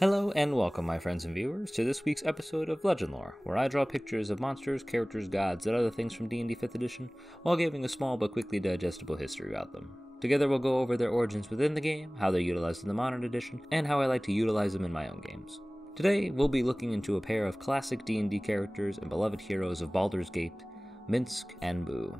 Hello and welcome, my friends and viewers, to this week's episode of Legend Lore, where I draw pictures of monsters, characters, gods, and other things from D&D 5th edition, while giving a small but quickly digestible history about them. Together we'll go over their origins within the game, how they're utilized in the modern edition, and how I like to utilize them in my own games. Today, we'll be looking into a pair of classic D&D characters and beloved heroes of Baldur's Gate, Minsc and Boo.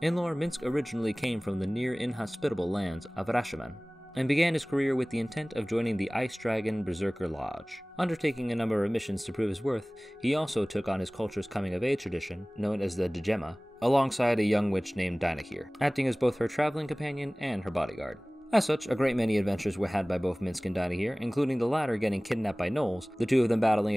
In lore, Minsc originally came from the near inhospitable lands of Rashemen, and began his career with the intent of joining the Ice Dragon Berserker Lodge. Undertaking a number of missions to prove his worth, he also took on his culture's coming of age tradition, known as the Djemma, alongside a young witch named Dynaheir, acting as both her traveling companion and her bodyguard. As such, a great many adventures were had by both Minsc and Dynaheir, including the latter getting kidnapped by gnolls, the two of them battling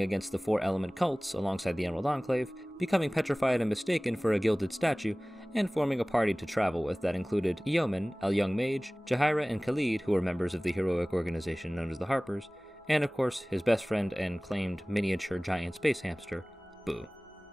against the four element cults alongside the Emerald Enclave, becoming petrified and mistaken for a gilded statue, and forming a party to travel with that included Imoen, a young mage, Jaheira and Khalid, who were members of the heroic organization known as the Harpers, and of course his best friend and claimed miniature giant space hamster, Boo.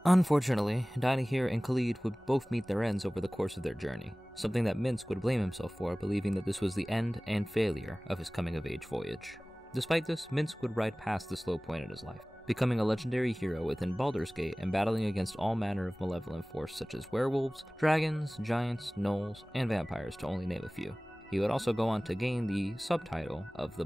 Unfortunately, Dynaheir and Khalid would both meet their ends over the course of their journey, something that Minsc would blame himself for, believing that this was the end and failure of his coming of age voyage. Despite this, Minsc would ride past this low point in his life, becoming a legendary hero within Baldur's Gate and battling against all manner of malevolent force such as werewolves, dragons, giants, gnolls, and vampires, to only name a few. He would also go on to gain the subtitle of the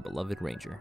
Beloved Ranger.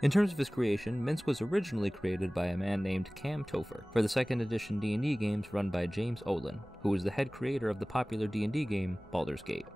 In terms of his creation, Minsc was originally created by a man named Cam Tofer for the 2nd edition D&D games run by James Ohlen, who was the head creator of the popular D&D game Baldur's Gate.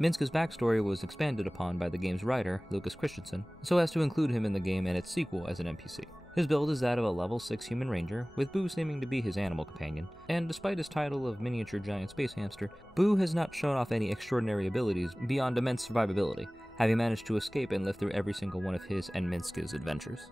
Minsc's backstory was expanded upon by the game's writer, Lukas Kristjanson, so as to include him in the game and its sequel as an NPC. His build is that of a level 6 human ranger, with Boo seeming to be his animal companion, and despite his title of miniature giant space hamster, Boo has not shown off any extraordinary abilities beyond immense survivability, having managed to escape and live through every single one of his and Minsc's adventures.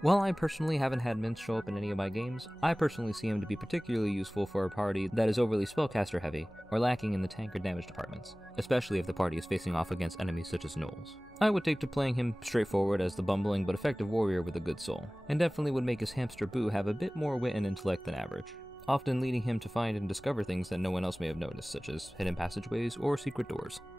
While I personally haven't had Minsc show up in any of my games, I personally see him to be particularly useful for a party that is overly spellcaster heavy, or lacking in the tank or damage departments, especially if the party is facing off against enemies such as gnolls. I would take to playing him straightforward as the bumbling but effective warrior with a good soul, and definitely would make his hamster Boo have a bit more wit and intellect than average, often leading him to find and discover things that no one else may have noticed, such as hidden passageways or secret doors.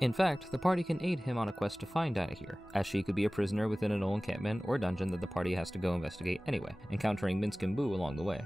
In fact, the party can aid him on a quest to find Dynaheir, as she could be a prisoner within an old encampment or dungeon that the party has to go investigate anyway, encountering Minsc and Boo along the way.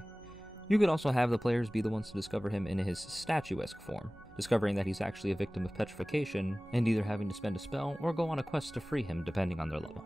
You could also have the players be the ones to discover him in his statuesque form, discovering that he's actually a victim of petrification, and either having to spend a spell or go on a quest to free him depending on their level.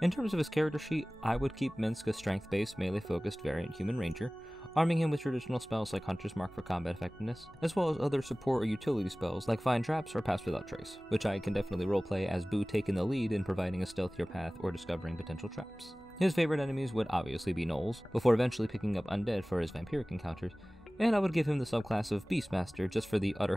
In terms of his character sheet, I would keep Minsc a strength-based, melee-focused variant human ranger, arming him with traditional spells like Hunter's Mark for combat effectiveness, as well as other support or utility spells like Find Traps or Pass Without Trace, which I can definitely roleplay as Boo taking the lead in providing a stealthier path or discovering potential traps. His favorite enemies would obviously be gnolls, before eventually picking up undead for his vampiric encounters, and I would give him the subclass of Beastmaster just for the utter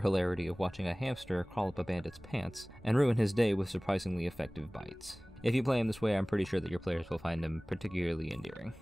hilarity of watching a hamster crawl up a bandit's pants and ruin his day with surprisingly effective bites. If you play him this way, I'm pretty sure that your players will find him particularly endearing.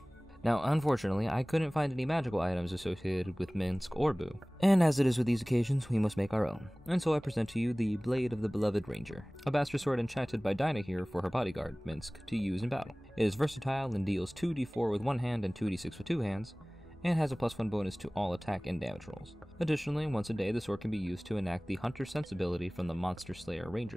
Now, unfortunately, I couldn't find any magical items associated with Minsc or Boo, and as it is with these occasions, we must make our own. And so I present to you the Blade of the Beloved Ranger, a bastard sword enchanted by Dynaheir for her bodyguard, Minsc, to use in battle. It is versatile and deals 2d4 with one hand and 2d6 with two hands, and has a plus 1 bonus to all attack and damage rolls. Additionally, once a day, the sword can be used to enact the Hunter sensibility from the Monster Slayer Ranger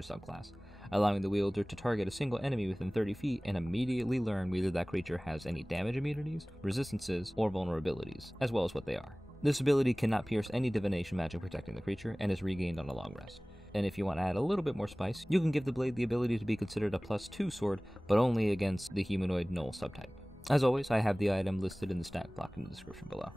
subclass, allowing the wielder to target a single enemy within 30 feet and immediately learn whether that creature has any damage immunities, resistances, or vulnerabilities, as well as what they are. This ability cannot pierce any divination magic protecting the creature and is regained on a long rest. And if you want to add a little bit more spice, you can give the blade the ability to be considered a plus 2 sword, but only against the humanoid gnoll subtype. As always, I have the item listed in the stat block in the description below.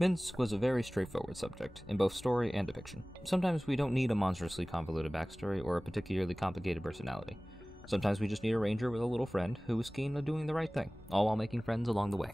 Minsc was a very straightforward subject, in both story and depiction. Sometimes we don't need a monstrously convoluted backstory or a particularly complicated personality. Sometimes we just need a ranger with a little friend who is keen on doing the right thing, all while making friends along the way.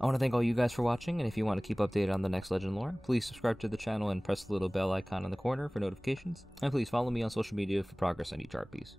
I want to thank all you guys for watching, and if you want to keep updated on the next Legend lore, please subscribe to the channel and press the little bell icon in the corner for notifications, and please follow me on social media for progress on each art piece.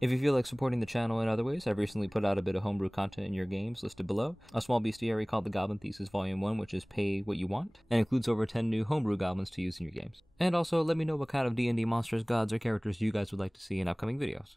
If you feel like supporting the channel in other ways, I've recently put out a bit of homebrew content in your games listed below. A small bestiary called the Goblin Thesis Volume 1, which is pay what you want, and includes over 10 new homebrew goblins to use in your games. And also, let me know what kind of D&D monsters, gods, or characters you guys would like to see in upcoming videos.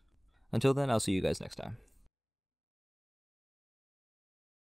Until then, I'll see you guys next time.